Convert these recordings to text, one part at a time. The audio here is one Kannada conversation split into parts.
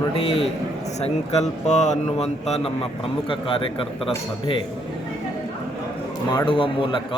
ನೋಡಿ ಸಂಕಲ್ಪ ಅನ್ನುವಂಥ ನಮ್ಮ ಪ್ರಮುಖ ಕಾರ್ಯಕರ್ತರ ಸಭೆ ಮಾಡುವ ಮೂಲಕ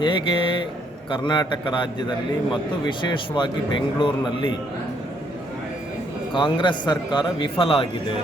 ಹೇಗೆ ಕರ್ನಾಟಕ ರಾಜ್ಯದಲ್ಲಿ ಮತ್ತು ವಿಶೇಷವಾಗಿ ಬೆಂಗಳೂರಿನಲ್ಲಿ ಕಾಂಗ್ರೆಸ್ ಸರ್ಕಾರ ವಿಫಲ ಆಗಿದೆ,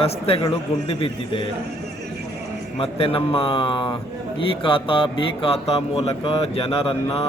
ರಸ್ತೆಗಳು ಗುಂಡಿ ಬಿದ್ದಿದೆ, ಮತ್ತು ನಮ್ಮ ಈ ಖಾತ, ಬಿ ಖಾತ ಮೂಲಕ ಜನರನ್ನು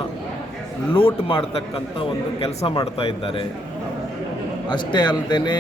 ಲೂಟ್ ಮಾಡ್ತಕ್ಕಂಥ ಒಂದು ಕೆಲಸ ಮಾಡ್ತಾ ಇದ್ದಾರೆ. ಅಷ್ಟೇ ಅಲ್ಲದೆ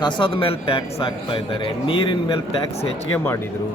ಕಸದ ಮೇಲೆ ಟ್ಯಾಕ್ಸ್ ಹಾಕ್ತಾ ಇದ್ದಾರೆ. ನೀರಿನ ಮೇಲೆ ಟ್ಯಾಕ್ಸ್ ಹೆಚ್ಚಿಗೆ ಮಾಡಿದರು.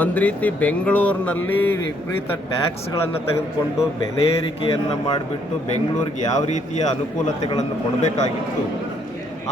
ಒಂದು ರೀತಿ ಬೆಂಗಳೂರಿನಲ್ಲಿ ವಿಪರೀತ ಟ್ಯಾಕ್ಸ್ಗಳನ್ನು ತೆಗೆದುಕೊಂಡು ಬೆಲೆ ಏರಿಕೆಯನ್ನು ಮಾಡಿಬಿಟ್ಟು ಬೆಂಗಳೂರಿಗೆ ಯಾವ ರೀತಿಯ ಅನುಕೂಲತೆಗಳನ್ನು ಕೊಡಬೇಕಾಗಿತ್ತು,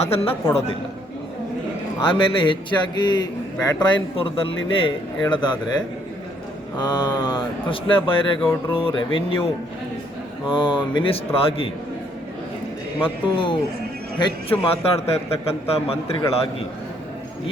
ಅದನ್ನು ಕೊಡೋದಿಲ್ಲ. ಆಮೇಲೆ ಹೆಚ್ಚಾಗಿ ಬ್ಯಾಟ್ರಾಯನ್ಪುರದಲ್ಲಿನೇ ಹೇಳೋದಾದರೆ ಕೃಷ್ಣ ಬೈರೇಗೌಡರು ರೆವಿನ್ಯೂ ಮಿನಿಸ್ಟ್ರ್ ಆಗಿ ಮತ್ತು ಹೆಚ್ಚು ಮಾತಾಡ್ತಾ ಇರ್ತಕ್ಕಂಥ ಮಂತ್ರಿಗಳಾಗಿ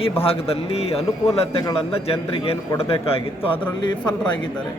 ಈ ಭಾಗದಲ್ಲಿ ಅನುಕೂಲತೆಗಳನ್ನು ಜನರಿಗೆ ಏನು ಕೊಡಬೇಕಾಗಿತ್ತು, ಅದರಲ್ಲಿ ವಿಫಲರಾಗಿದ್ದಾರೆ.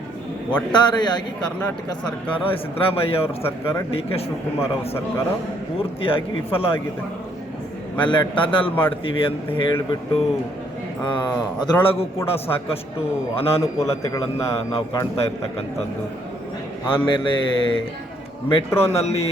ಒಟ್ಟಾರೆಯಾಗಿ ಕರ್ನಾಟಕ ಸರ್ಕಾರ, ಸಿದ್ದರಾಮಯ್ಯ ಅವರ ಸರ್ಕಾರ, ಡಿ ಕೆ ಶಿವಕುಮಾರ್ ಅವರ ಸರ್ಕಾರ ಪೂರ್ತಿಯಾಗಿ ವಿಫಲ ಆಗಿದೆ ಆಮೇಲೆ ಟನಲ್ ಮಾಡ್ತೀವಿ ಅಂತ ಹೇಳಿಬಿಟ್ಟು ಅದರೊಳಗೂ ಕೂಡ ಸಾಕಷ್ಟು ಅನಾನುಕೂಲತೆಗಳನ್ನು ನಾವು ಕಾಣ್ತಾ ಇರ್ತಕ್ಕಂಥದ್ದು. ಆಮೇಲೆ ಮೆಟ್ರೋನಲ್ಲಿ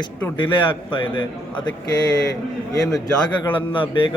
ಎಷ್ಟು ಡಿಲೇ ಆಗ್ತಾ ಇದೆ, ಅದಕ್ಕೆ ಏನು ಜಾಗಗಳನ್ನು ಬೇಗ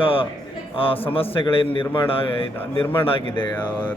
ಸಮಸ್ಯೆಗಳೇನು ನಿರ್ಮಾಣ ನಿರ್ಮಾಣ ಆಗಿದೆ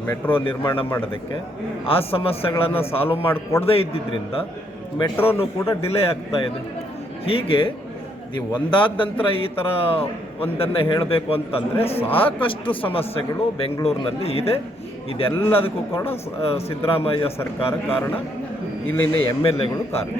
ಮೆಟ್ರೋ ನಿರ್ಮಾಣ ಮಾಡೋದಕ್ಕೆ. ಆ ಸಮಸ್ಯೆಗಳನ್ನು ಸಾಲ್ವ್ ಮಾಡಿಕೊಡದೇ ಇದ್ದಿದ್ದರಿಂದ ಮೆಟ್ರೋನು ಕೂಡ ಡಿಲೇ ಆಗ್ತಾ ಇದೆ. ಹೀಗೆ ಈ ಒಂದಾದ ನಂತರ ಈ ಥರ ಒಂದನ್ನು ಹೇಳಬೇಕು ಅಂತಂದರೆ ಸಾಕಷ್ಟು ಸಮಸ್ಯೆಗಳು ಬೆಂಗಳೂರಿನಲ್ಲಿ ಇದೆ. ಇದೆಲ್ಲದಕ್ಕೂ ಕೂಡ ಸಿದ್ದರಾಮಯ್ಯ ಸರ್ಕಾರ ಕಾರಣ, ಇಲ್ಲಿನ ಎಂ ಎಲ್ ಎಗಳು ಕಾರಣ.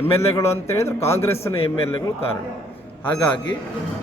ಎಂ ಎಲ್ ಎಗಳು ಅಂತ ಹೇಳಿದ್ರೆ ಕಾಂಗ್ರೆಸ್ಸಿನ ಎಂ ಎಲ್ ಎಗಳು ಕಾರಣ. ಹಾಗಾಗಿ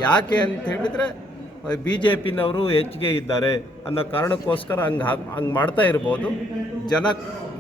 ಯಾಕೆ ಅಂತ ಹೇಳಿದರೆ ಬಿ ಜೆ ಪಿನವರು ಹೆಚ್ಚಿಗೆ ಇದ್ದಾರೆ ಅನ್ನೋ ಕಾರಣಕ್ಕೋಸ್ಕರ ಹಂಗೆ ಹಂಗೆ ಮಾಡ್ತಾ ಇರ್ಬೋದು. ಜನ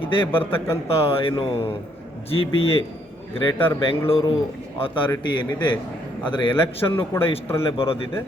ಇದೇ ಬರ್ತಕ್ಕಂಥ ಏನು G B A, greater Bengaluru authority ಏನಿದೆ, ಅದರ ಎಲೆಕ್ಷನ್ನು ಕೂಡ ಇಷ್ಟರಲ್ಲೇ ಬರೋದಿದೆ.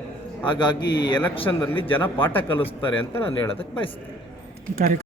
ಹಾಗಾಗಿ ಈ ಎಲೆಕ್ಷನ್ನಲ್ಲಿ ಜನ ಪಾಠ ಕಲಿಸ್ತಾರೆ ಅಂತ ನಾನು ಹೇಳೋದಕ್ಕೆ ಬಯಸ್ತೀನಿ.